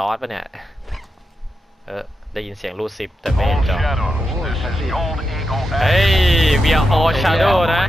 ลอสปะเนี่ย เออ ได้ยินเสียงรูดซิปแต่ไม่ All เห็นจอ shadows. This is the old Eagle เฮ้ย we are all shadow นะ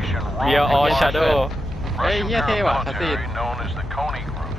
we are all shadow Russian Hey, yeah, tell you what, paramilitary Hasid. known as the Coney Group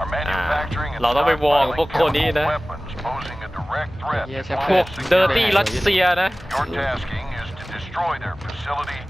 are manufacturing and เราต้องไปวอร์กับพวกคนนี้ stockpiling นะ chemical weapons posing a direct threat Yeah, to ใช่พวก Planet เดอร์ตี้ security. รัสเซียนะ Your tasking is to destroy their facility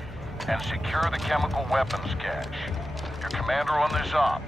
and secure the chemical weapons cache. Your commander on this op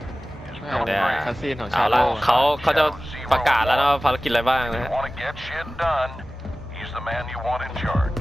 is Bill เนี่ย Gray. คาซีนของ เอา ชา ละ โด เขาเขาจะประกาศแล้วนะว่าภารกิจอะไรบ้าง If นะ you ฮะ want to get shit done, he's the man you want in charge.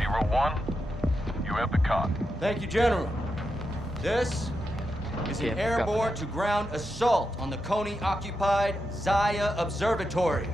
Zero one, you have the con. Thank you, General. This is an Yeah, airborne to ground assault on the Coney occupied Zaya Observatory.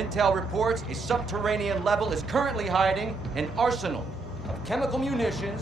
Intel reports a subterranean level is currently hiding an arsenal of chemical munitions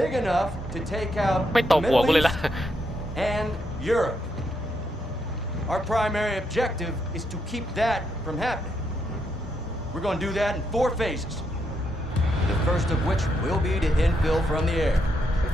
big enough to take out ไม่ตบหัวกู Middle เลยล่ะ East and Europe. Our primary objective is to keep that from happening. We're going to do that in four phases. The first of which will be to infill from the air.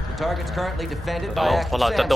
The target's currently defended by active sites.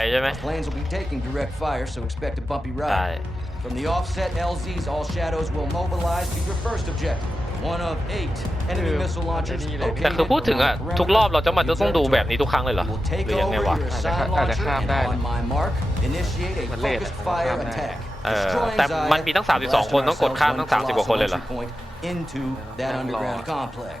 Planes will be taking direct fire, so expect a bumpy ride. From the offset LZs, all shadows will mobilize to your first objective. One of eight enemy Yeah. missile launchers แต่คือ located พูดถึงอะ around the ทุกรอบเราจะมา perimeter จะต้องดูแบบนี้ทุกครั้งเลยเหรอ We'll ห take รือยังไง over วะ your อาจจะ assigned อาจจะ launcher ข้าม and ได้ on my mark, initiate a มันเลท focused อะ fire ข้ามได้ attack. เออ Destroying แต่ Zaya มันมีตั้ง 32 คนต้องกดข้ามทั้ง 30 กว่าคนเลยเหรอ launching point Into that underground complex.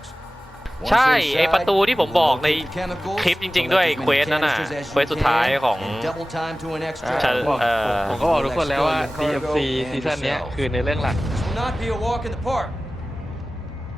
Once ใช่ inside, ไอประตูที่ผมบอกใน locate the chemicals, คลิปจริง ๆ ด้วย collect as เคว many สนั่นน่ะ canisters as you เควสสุดท้ายของ can, and double time to an extract. ฉันบอกเอ่อผมก็บอกทุกคนแล้วว่า DMC ซีซั่นเนี้ยคือในเรื่องหลัก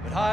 ไอ้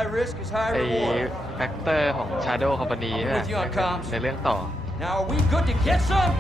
reward. แฟกเตอร์ของ Shadow Company I'm with you on comms. ในเรื่องต่อ Now, are we good to get some?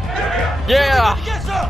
yeah Good to get some!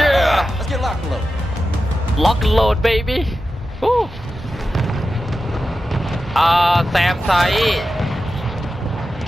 yeah Let's get locked and loaded. lock and load baby ฮู้อ่าแซมไซส์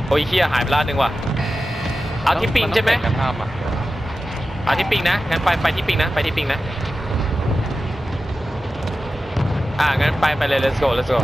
โอ้ยเฮียหายไปล้านหนึ่งว่ะ เอาที่ปิงใช่ไหมนต้องแบ่กันทำอะเอาที่ปิงนะ งั้นไปไปที่ปิงนะ ไปที่ปิงนะ อ่างั้นไปไปเลย let's go let's go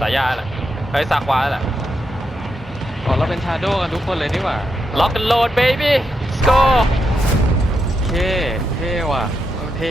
สายยาแหละเฮ้ยสากวาแหละอ๋อเราเป็น Shadow กันทุกคนเลยนี่หว่า lock and load baby let's go เท่เท่ว่ะเท่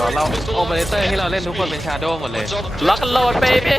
อ๋อเราโอเปอเรเตอร์ที่เราเล่นทุกคนเป็น Shadow หมดเลย lock and load baby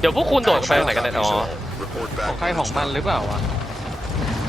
เดี๋ยวพวกคุณโดดไปไหนกันเนี่ยอ๋อของใครของมันหรือเปล่าวะ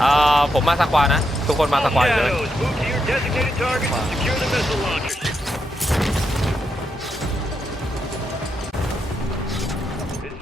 อ่าผมมาสากวานะ ทุกคนมาสากวาอยู่เลย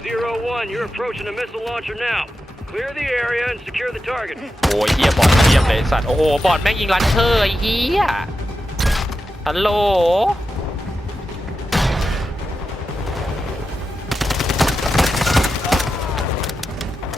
zero one. You're approaching the missile launcher now. Clear the area and secure the target. โอ้ยเฮียบอดเทียบเลยสัตว์ โอ้โห บอดแม่งยิงลันเชอร์ไอ้เฮียฮัลโหล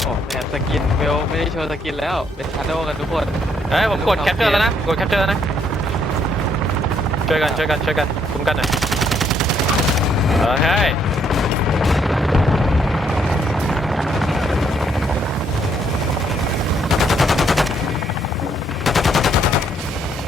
โอ้แอบสกินเวลไม่ได้โชว์สกินแล้ว เป็น Shadow กันทุกคนเฮ้ย ผมกดแคปเจอร์แล้วนะ กดแคปเจอร์แล้วนะ ช่วยกัน ช่วยกัน ช่วยกันคุ้มกันหน่อยเออเฮ้ย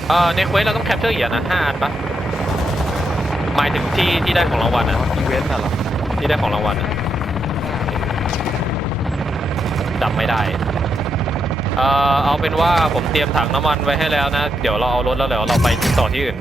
เออในเควสเราต้องแคปเจอร์เหรียญนะห้าอันปะหมายถึงที่ที่ได้ของรางวัลนะอีเวนต์น่ะเหรอที่ได้ของรางวัลนะจำไม่ได้ เอ่อเอาเป็นว่าผมเตรียมถังน้ำมันไว้ให้แล้วนะ เดี๋ยวเราเอารถแล้วเดี๋ยวเราไปต่อที่อื่น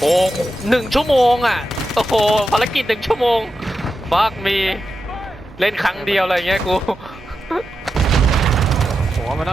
โอ้หนึ่งชั่วโมงอะ โอ้โหภารกิจหนึ่งชั่วโมงฟักมีเล่นครั้งเดียวอะไรเงี้ยกู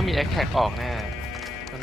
มว่ามันต้องมี X Tag ออกแน่มัน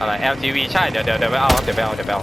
อะไร LGV ใช่ เดี๋ยวเดี๋ยวเดี๋ยวไปเอาครับเดี๋ยวไปเอาเดี๋ยวไปเอา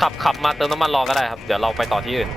ขับขับมาเติมน้ำมันรอก็ได้ครับ เดี๋ยวเราไปต่อที่อื่น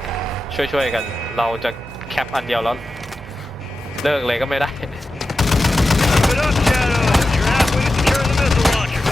ช่วยช่วยกัน เราจะแคปอันเดียวแล้ว เลิกเลยก็ไม่ได้ Keep it up, Shadows. You're halfway to securing the missile launcher.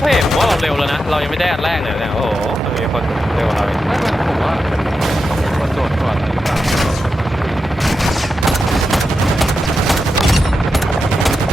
เฮ้ยผมว่าเราเร็วแล้วนะ เรายังไม่ได้อันแรกเลยเนี่ย โอ้โหมีคนเร็วกว่าเราอีก ไม่มันผมว่าคนโดดก่อนหรือเปล่า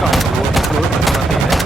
ก่อนรู้รู้ปกติเลย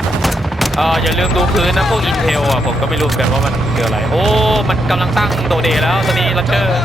เอออย่าลืมดูพื้นนะพวกอินเทลอะผมก็ไม่รู้เหมือนกันว่ามันคืออะไร โอ้ มันกำลังตั้งโดเดแล้วตอนนี้ลันเชอร์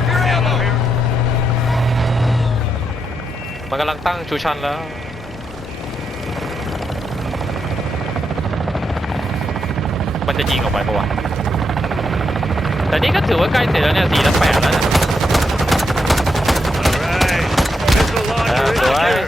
มันกำลังตั้งชูชันแล้วมันจะยิงออกไปปะวะแต่นี่ก็ถือว่าใกล้เสร็จแล้วเนี่ยสี่และแปดแล้วนะ Alright. Missile launcher is Uh, alright.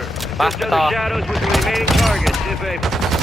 secure.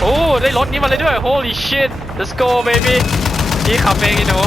โอ้ได้รถนี้มาเลยด้วย holy shit let's go baby นี่ขับเองอีหนู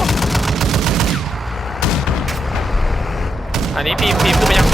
อันนี้พีมพีมขึ้นไปยัง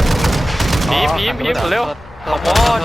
พีมพีมพีมเร็วขอบอน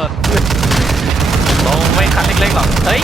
ลงไม่คันเล็กๆหรอกเฮ้ย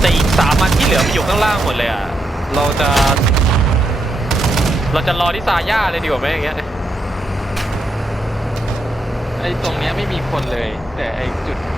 แต่อีกสามอันที่เหลือมันอยู่ข้างล่างหมดเลยอะเราจะ เราจะรอที่ซาย่าเลยดีกว่าไหมอย่างเงี้ยไอ้ตรงเนี้ยไม่มีคนเลย แต่ไอ้จุดจุดไอ้ที่แหลก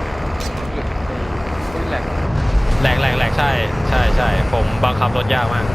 แหลกแหลกแหลกใช่ ใช่ใช่ผมบังคับรถยากมาก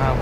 ภาพ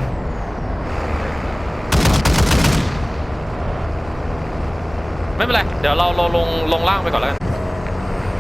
ไม่เป็นไร เดี๋ยวเราเราลงลงล่างไปก่อนแล้วกัน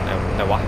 ไหนไหนวะ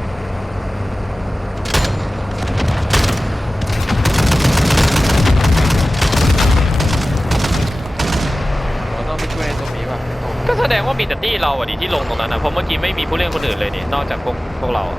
เราต้องไปช่วยตรงนี้ว่ะไอ้ตรงก็แสดงว่ามีแต่ตี้เราอะดิที่ลงตรงนั้นอะเพราะเมื่อกี้ไม่มีผู้เล่นคนอื่นเลยนี่นอกจากพวกพวกเราอ่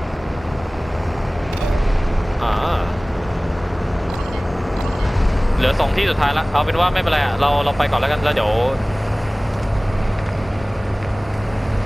าเหลือสองที่สุดท้ายละเอาเป็นว่าไม่เป็นไรอะเราเราไปก่อนแล้วกันแล้วเดี๋ยว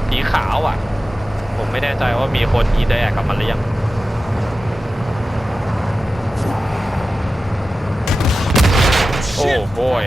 สีขาวอะผมไม่แน่ใจว่ามีคนอีเดกับมันหรือยังโอ้โบย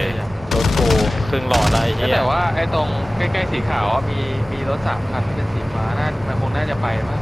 รถกูครึ่งหลอดได้เฮียแต่ว่าไอ้ตรงใกล้ๆสีขาวอะมีมีรถสามคันที่เป็นสีฟ้าน่ามันคงน่าจะไปมั้ง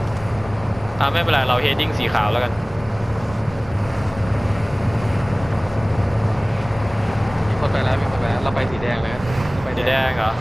อ่าไม่เป็นไรเราเฮดดิ้งสีขาวแล้วกัน มีคน ไปแล้วมีคนไปแล้วเราไปสีแดงเลยเราไปสีแดงเหรอ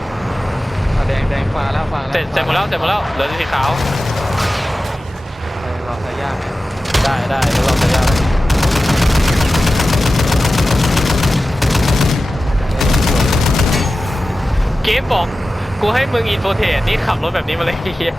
เอาแดงแดงฟ้าแล้วฟ้าแล้วเสร็จเสร็จหมดแล้วเสร็จหมดแล้วเหลือแต่สีขาวเออเราใช้ยากไหมได้ได้แล้วเราจะยากเกมบอกกูให้มึงอินโฟเทสนี่ขับรถแบบนี้มาเลยไอ้เฮีย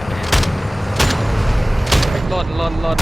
ลดลดลด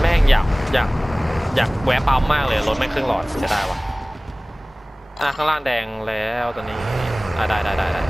แม่ง อยากอยากแวะปั๊มมากเลยรถไม่ครึ่งหลอดจะได้วะอะข้างล่างแดงแล้วตอนนี้อะได้ได้ได้ได้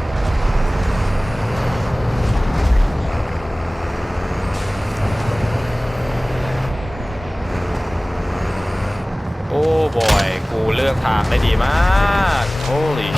โอ้บอย กูเลือกทางได้ดีมาก holy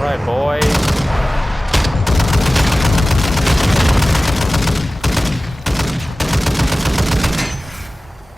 ไรบอย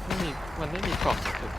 ไม่มีมันไม่มีกล่องสุด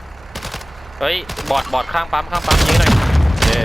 เฮ้ย บ อดบอดข้างปั๊มข้างปั๊มยิงหน่อยเย้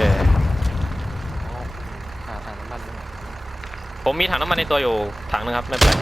หาถังน้ำมันด้วยผมมีถังน้ำมันในตัวอยู่ถังนึงครับไม่เป็นไร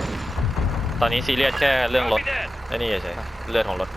ตอนนี้ซีเรียสแค่เรื่องรถ Copy that. ไอ้นี่เฉยๆเลือดของรถ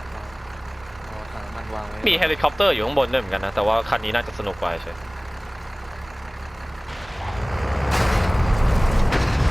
เอาถังน้ำมันวางไว้มีเฮลิคอปเตอร์อยู่ข้างบนด้วยเหมือนกันนะแต่ว่าคันนี้น่าจะสนุกกว่าเฉย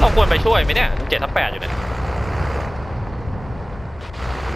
เราควรไปช่วยไหมเนี่ยเจ็ดทับแปดอยู่เนี่ย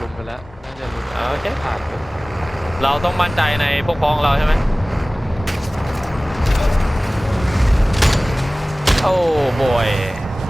ลุมไปแล้วน่าจะลุมอ่าโอเคผ่านไป เราต้องมั่นใจในพวกพ้องเราใช่ไหมโอ้บอย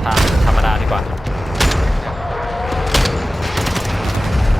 ทางธรรมดาดีกว่า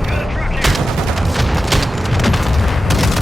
Got a truck here.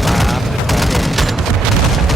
ฟ้าเป็นฟ้าแดง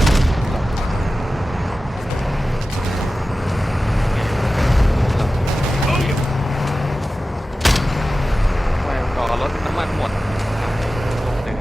ไม่ก่อรถน้ำมันหมดลงเลย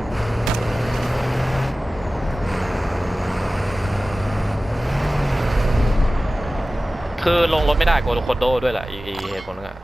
คือลงรถไม่ได้กลัวโคโดด้วยแหละอีกอีกเหตุผลนึงอะ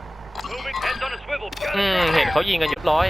Moving. Heads on a swivel. Got อื a ม track เห็น here. เขายิงกันเรียบร้อย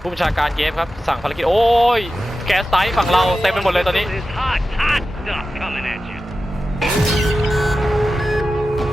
ผู้บัญชาการเกฟครับ สั่งภารกิจ โอ้ย แก๊สไซต์ฝั่งเราเต็มไปหมดเลยตอนนี้ This hot, hot stuff coming at you.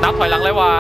นับถอยหลังเลยว่ะ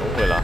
ลุกเลยเหรอ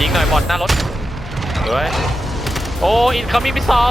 ยิงหน่อยบอลหน้ารถเฮ้ยโอ้อินคัมมิ่งมิสซอล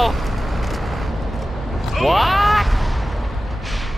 ว้า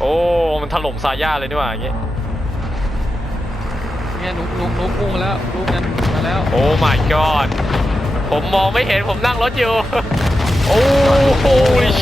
โอ้มันถล่มซาย่าเลยนี่หว่าอย่างเงี้ยเนี่ยนุกนุกนุกพุ่งมาแล้วลูกนั้นมาแล้วโอ้ my god ผมมองไม่เห็นผมนั่งรถอยู่ โอ้โห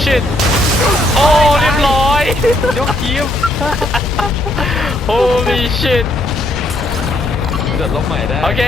ชิตโอ้เรียบร้อย ยกทีม Holy shit เกิดลบใหม่ได้ โอเค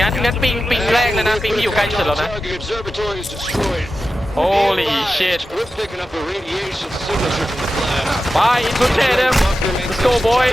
งั้นงั้นปิงปิงแรกเลยนะ ปิงที่อยู่ใกล้ที่สุดแล้วนะ Target observatory is destroyed. Holy Be advised, shit We're picking up a radiation signature from the blast. ไป infiltrate them let's go boy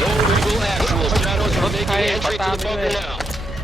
Gold Eagle Actual. Shadows are making entry to the bunker now.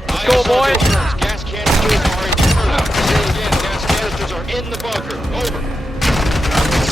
Let's go, boy. Gas canisters are internal. Say again, gas canisters are in the bunker. Over.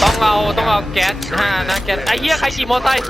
ต้องเอาต้องเอาแก๊สห้านะแก๊สไอ้เหี้ยใครขี่มอเตอร์ไซค์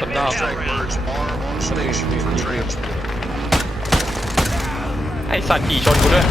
คนนอก Birds are on station for transport. ไอสัตว์ขี่ชนกูด้วย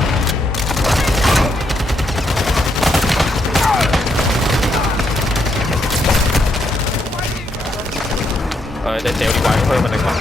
เออได้เซลล์ดีกว่าเพิ่มมันหนึ่งก่อน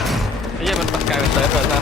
ไอ้เหี้ยมันมันกลายเป็นเซิร์ฟเวอร์ซะ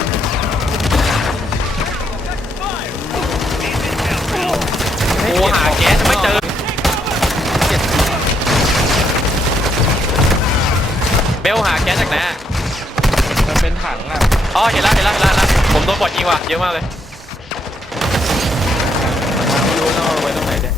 กูหาแก๊สไม่เจอเบลหาแก๊สจากไหนอะมันเป็นถังอะอ๋อเห็นแล้วเห็นแล้วเห็นแล้วเห็นแล้วผมโดนบอดยิงว่ะเยอะมากเลยไม่รู้นะว่าไว้ตรงไหนเนี่ย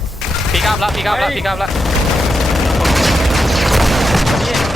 พีกอัพแล้วพีกอัพแล้วพีกอัพแล้ว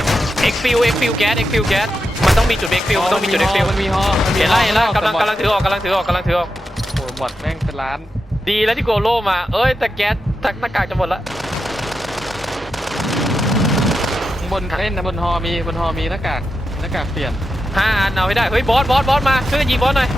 เอ็กฟิวเอ็กฟิวแก๊สเอ็กฟิวแก๊สมันต้องมีจุดเอ็กฟิวมันต้องมีจุดเอ็กฟิวมันมีฮอมันมีเห็นฮอแล้วเห็นแล้วกำลังกำลังถือออกกำลังถือออกกำลังถือออกโอ้โหหมดแม่งเป็นล้าน ดีแล้วที่โกโลมา เอ้ยแต่แก๊สทักหน้ากากจะหมดละข้างบนเล่นนะบนฮอมีบนฮอมีหน้ากากหน้ากากเปลี่ยนห้าอันเอาให้ได้เฮ้ยบอสบอสบอสมาช่วยกันยิงบอสหน่อย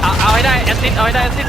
เอาเอาให้ได้แอสซิดเอาให้ได้แอสซิด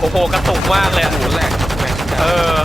โอ้โหกระตุกมากเลยอะโอ้โหแหลกแหลกจัดเออ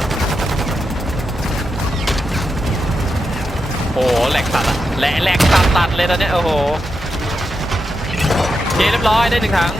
โอ้โหแหลกสัตว์อะแหลกแหลกสัตว์สัตว์เลยตอนเนี้ยโอ้โหโอเคเรียบร้อยได้หนึ่งถัง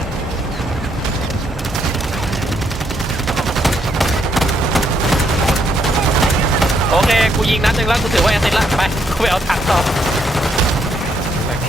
โอเคกูยิงนัดหนึ่งแล้วกูถือว่าแอสซิดละไปกูไปเอาถังต่อ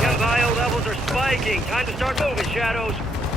Chem bio levels are spiking. Time to start moving, Shadows.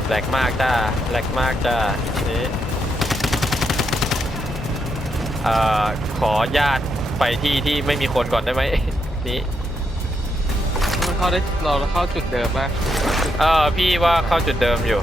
แหลกมากจ้าแหลกมากจ้านี่เอ่อขอญาตไปที่ที่ไม่มีคนก่อนได้ไหม นี่มันเข้าได้เราเข้าจุดเดิมป่ะเออพี่ว่าเข้าจุดเดิมอยู่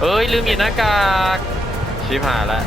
เอ้ยลืมหยิบหน้ากากชิบหายแล้ว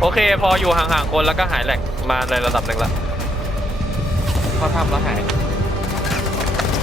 โอเค พออยู่ห่างๆคนแล้วก็หายแหลกมาในระดับหนึ่งละเขาทำแล้วหาย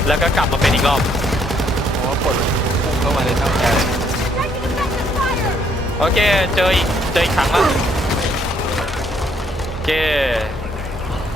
แล้วก็กลับมาเป็นอีกรอบเพราะว่าคนพุ่งเข้ามาในเท่าแก่โอเคเจออีกเจออีกถังแล้วโอเค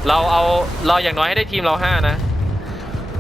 เราเอาเราอย่างน้อยให้ได้ทีมเราห้านะ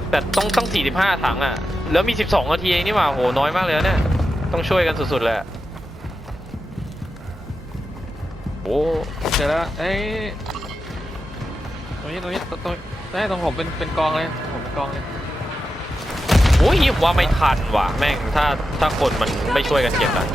แต่ต้องต้อง45ถังอะ แล้วมี12นาทีเองนี่หว่าโหน้อยมากเลยนะเนี่ย ต้องช่วยกันสุดๆเลยอะโอ้เจแล้วเอ้ตรงนี้ตรงนี้ตรงตรงได้ตรงผมเป็นเป็นกองเลยผมเป็นกองเลยโหผมว่าไม่ทันว่ะแม่งถ้าถ้าคนมันไม่ช่วยกันเก็บอะ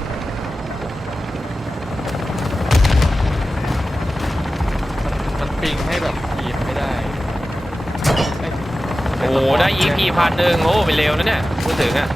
มันมัน ปิงให้แบบยีนไม่ได้เอ้ยโอ้ได้ EP พันหนึ่งโอ้ไปเร็วนะเนี่ยพูดถึงอะ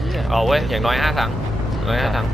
เหี้เอาเว้ยอย่างน้อยห้าถังอย่างน้อยห้าถัง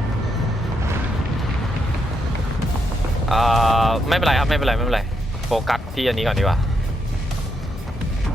อ่อไม่เป็นไรครับไม่เป็นไรไม่เป็นไรโฟกัสที่อันนี้ก่อนดีกว่า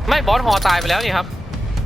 ไม่บอสฮอตายไปแล้วนี่ครับ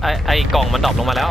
ไอไอกล่องมันดรอปลงมาแล้ว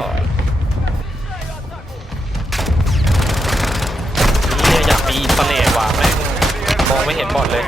นี่อยากมีอินฟเรดว่ะแม่งมองไม่เห็นบอดเลย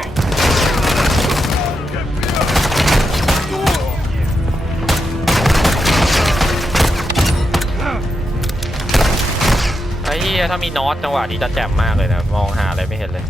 ไอ้เหี้ยถ้ามีน็อตจังหวะนี้จะแจ่มมากเลยนะ มองหาอะไรไม่เห็นเลย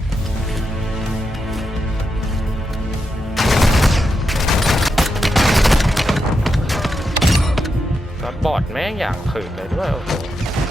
บอดแม่งอย่างขืนเลยด้วยโอ้โห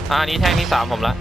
อ่าอันนี้แท่งที่สามผมละ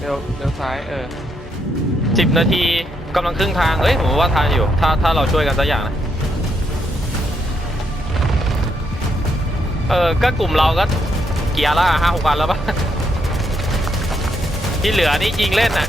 เร็วเร็วซ้ายเออสิบนาทีกำลังครึ่งทางเอ้ยผมว่าทันอยู่ ถ้าถ้าเราช่วยกันสักอย่างนะเออก็กลุ่มเราก็เกียร์ละห้าหกอันแล้วปะที่เหลือนี่ยิงเล่นน่ะ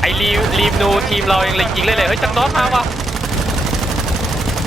ไอรีมรีมนูทีมเรายังเลยยิงเล่นเลยเฮ้ยจักรน็อตมาวะ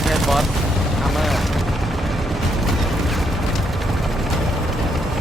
เล่นบอสอาร์เมอร์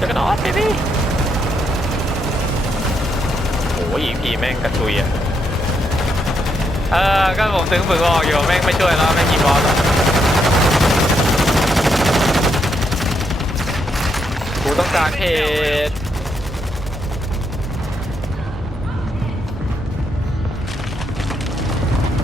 จักรน็อตเบบี้อ้ยอีพีแม่งกระชุยอะ เออ ก็ผมถึงฝึกออกอยู่แม่งไม่ช่วยแล้วแม่งยิงบอสอะกูต้องการเหตุ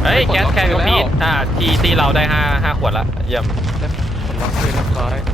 เฮ้ยแก๊สแคนกับพีทอ่าทีตีเราได้ห้าห้าขวดละเยี่ยมแล้วผลล็อกคืนเรียบร้อยร้อย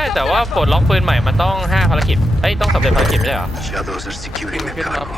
ไม่แต่ว่าปลดล็อกปืนใหม่มันต้อง 5 ภารกิจเอ้ยต้องสำเร็จภารกิจไม่ใช่เหรอ Shadows are securing the cargo.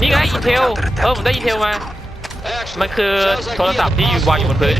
นี่ไงอีเทลเออผมได้อีเทลมา มันคือโทรศัพท์ที่วางอยู่บนพื้น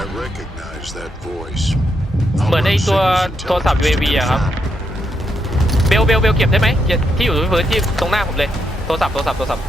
I recognize that voice. เหมือนในตัวโทรศัพท์ UAV อะครับ เบลเบลเบลเก็บได้ไหมเก็บที่อยู่บนพื้นที่ตรงหน้าผมเลย โทรศัพท์โทรศัพท์โทรศัพท์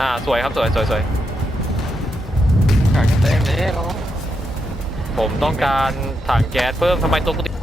อ่าสวยครับสวยสวยสวย ขายกันเต็มเลยเรา ผมต้องการถังแก๊สเพิ่มทำไมตัวกูติด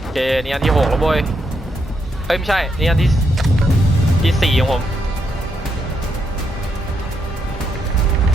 โอเคนี่อันที่หกแล้วโบยเอ้ยไม่ใช่นี่อันที่ที่สี่ของผม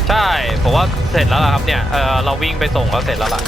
ใช่ผมว่าเสร็จแล้วล่ะครับเนี่ยเออเราวิ่งไปส่งแล้วเสร็จแล้วล่ะ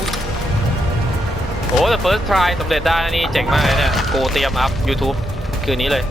โอ้แต่ first try สำเร็จได้นี่เจ๋งมากเลยเนี่ยกูเตรียมอัพ YouTube คืนนี้เลย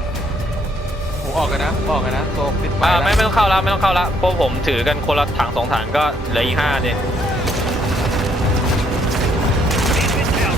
ผมออกกันนะผมออกกันนะโซกติดไปอ่าแล้วไม่ไม่ต้องเข้าแล้วไม่ต้องเข้าแล้วพวกผมถือกันคนละถังสองถังก็เหลืออีกห้าเนี่ย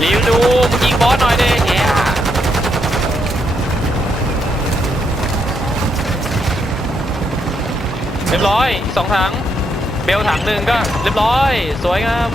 รีวิวดูมึงยิงบอสหน่อยดิเย้เรียบร้อยอีกสองถังเบลถังหนึ่งก็เรียบร้อย สวยงาม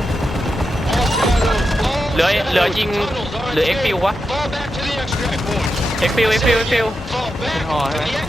All shadows, all เหลือเหลือยิง tunnels are เหลือ clear. X-Field วะ Fall back to the extract points. X-Field X-Field X-Field Fall back hò to hả? the extract points now.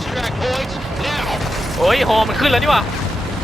โอ้ยฮอมันขึ้นแล้วนี่หว่า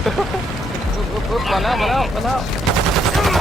ปุ๊บปุ๊บปุ๊บมาแล้วมาแล้วมาแล้ว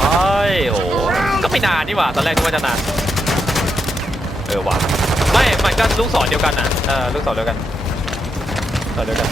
โอ้ยโอ้ก็ไม่นานนี่หว่าตอนแรกนึกว่าจะนานเออว่ะไม่มันก็ลูกศรเดียวกันอะเออลูกศรเดียวกันศรเดียวกัน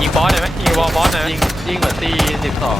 ยิงบอสหน่อยไหมยิงบอสบอสหน่อยไหมยิงยิงเหมือนตีสิบสอง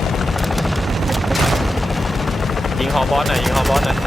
ยิงฮอบอสหน่อยยิงฮอบอสหน่อย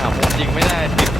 ถามผมยิงไม่ได้ติดติด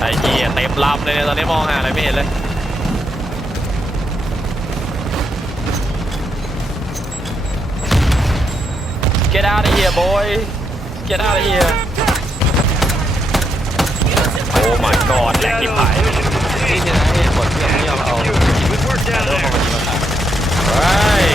ไอ้เหี้ยเต็มลำเลยเนี่ยตอนนี้มองหาอะไรไม่เห็นเลย Get out of here boy Get out of here Oh my god แหลกที่ผายนี่ชนะเหตุผลที่ไม่ยอมเอา Good work down there. เฮ้ย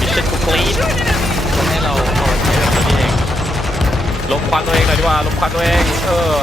Mission complete จะให้เราเอาใช้แบบนี้เองลมควันตัวเองหน่อยดีกว่าลมควันตัวเองเออ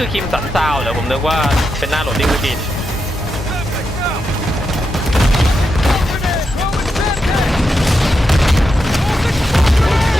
คือคิมสันซาวเหรอผมนึกว่าเป็นหน้าโหลดดิ้งวิกิน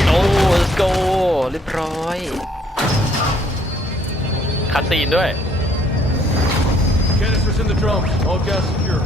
โอ้ let's go เรียบร้อยคัดซีนด้วย Canisters in the drone. All gas secure.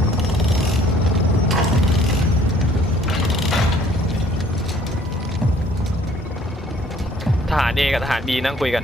ทหารเอกับทหารบีนั่งคุยกัน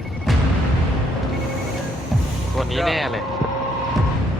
คนนี้แน่เลย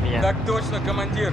เนี่ย Так точно, командир.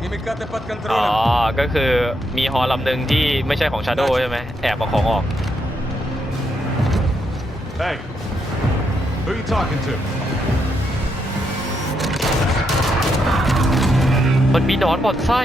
Химикаты под อ๋อ контролем. ก็คือมีฮอลำหนึ่งที่ไม่ใช่ของชาโดใช่ไหม แอบเอาของออก Hey, who you talking to? มันมีหนอนบอดไส้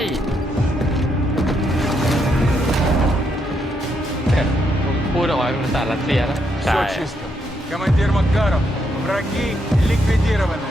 แต่ผมพูดเอาไว้เป็นภาษารัสเซียแล้ว ใช่ Все чисто. Командир Макаров, враги ликвидированы.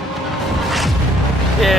เย้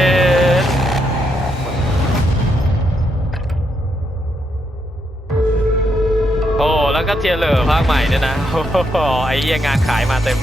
โอ้ แล้วก็เทียร์เลอร์ภาคใหม่เนี่ยนะ โอ้โหไอ้เหี้ยงานขายมาเต็ม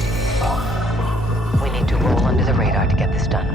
We need to roll under the radar to get this done.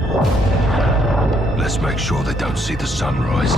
Let's make sure they don't see the sunrise.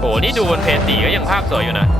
โอ้นี่ดูบนเพจสีก็ยังภาพสวยอยู่นะ We need to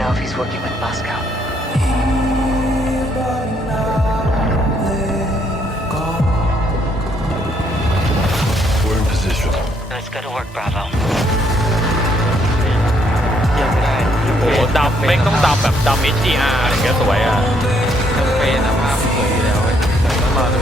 know if he's working with Moscow. We're in position. Let's go to work, Bravo. เทียบไม่ได้โอ้โหดำไม่งต้องดำแบบดำ HDR อะไรอย่างเงี้ยสวยอะจำเป็นนะภาพสวยอยู่แล้วเว้ยแต่ต้องรอดู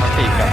มาติดกับ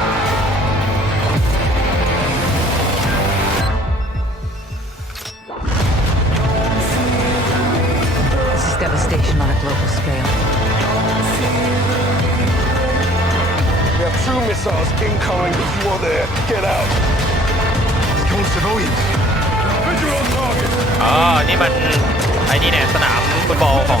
ไอ้นี่เนี่ยสนามฟุตบอลของ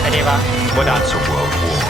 ไอ้นี่ปะโบดัส It's a world war.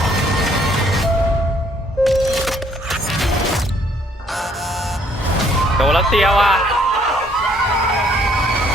โดนรัสเซียว่ะ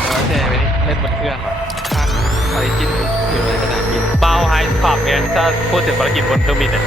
แล้วแชร์ไปนี่เล่นบนเครื่องก่อนข้างออริจินอยู่ในสนามบินเบาไฮสปับเนี่ยถ้าพูดถึงภารกิจบนเครื่องบินเนี่ย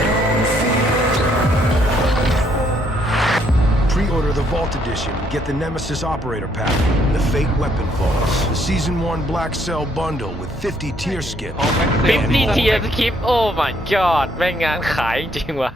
Pre-order the Vault Edition and get the Nemesis Operator Pack, the Fate Weapon Vaults, the Season 1 Black Cell Bundle with 50 tier skins. เอาแม็กเซฟิลฟตี้เทียร์สคริปโอ้ my god แม่งงานขายจริงๆว่ะ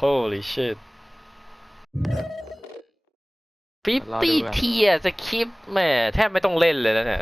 holy shit ฟิฟตี้เทียร์สคริปแหม่แทบไม่ต้องเล่นเลยแล้วเนี่ย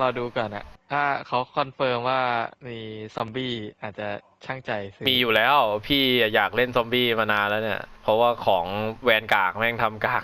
รอดูก่อนอะถ้าเขาคอนเฟิร์มว่ามีซอมบี้อาจจะช่างใจซื้อมีอยู่แล้ว พี่อยากเล่นซอมบี้มานานแล้วเนี่ย เพราะว่าของแวนกากแม่งทำกาก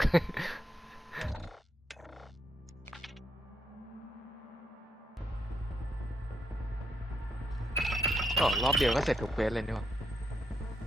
ก็รอบเดียวก็เสร็จทุกเควสเลยนี่หว่า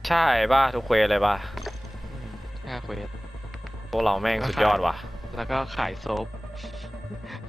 ใช่ป่ะ ทุกเควสเลยป่ะอืมห้าเควสพวกเราแม่งสุดยอดว่ะ แล้วก็ขายโซฟ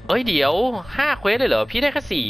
เอ้ยเดี๋ยวห้าเควสเลยเหรอ พี่ได้แค่สี่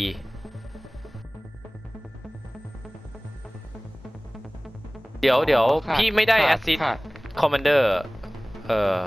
เดี๋ยวเดี๋ยวขาพี่ไม่ได้ขาแอสซิสขาดคอมมานเดอร์เออ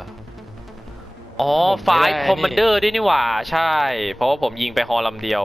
อ๋อผมไฟไม่ได้ล์คอมมานเดอร์ด้วยนี่หว่า ใช่ เพราะว่าผมยิงไปฮอลลำเดียว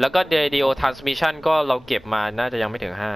แล้วก็เด d ิโอทรานสมิชันก็เราเก็บมาน่าจะยังไม่ถึงห้า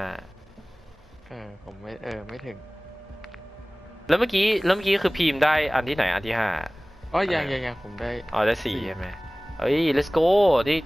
เออ ผมไม่ เออ ไม่ถึง แล้วเมื่อกี้ แล้วเมื่อกี้คือพิมพ์ได้อันที่ไหน อันที่ห้า อ๋อยังยังยังผมได้ อ๋อได้สี่ใช่ไหมเฮ้ย let's go ที่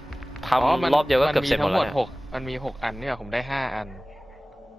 ทมันำรอบเดียวก็เกือบนเสร็จหมดแล้วทั้งหมดเนี่ยหกมันมีหกอันเนี่ยผมได้ห้าอัน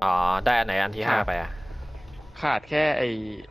อ๋อ ได้อันไหนอันที่ห้าไปอะ ขาดแค่ไอ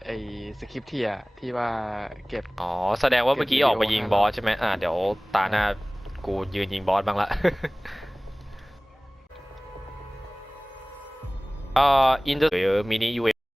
ไอสคริปเทียที่ว่าเก็บ อ๋อ แสดงว่าเมื่อกี้เก็บวิดีโอออกมายิงให้บอสใช่ไหมอ่าเดี๋ยวตาหน้ากูยืนยิงบอสบ้างละเอ่อ in the mini UAV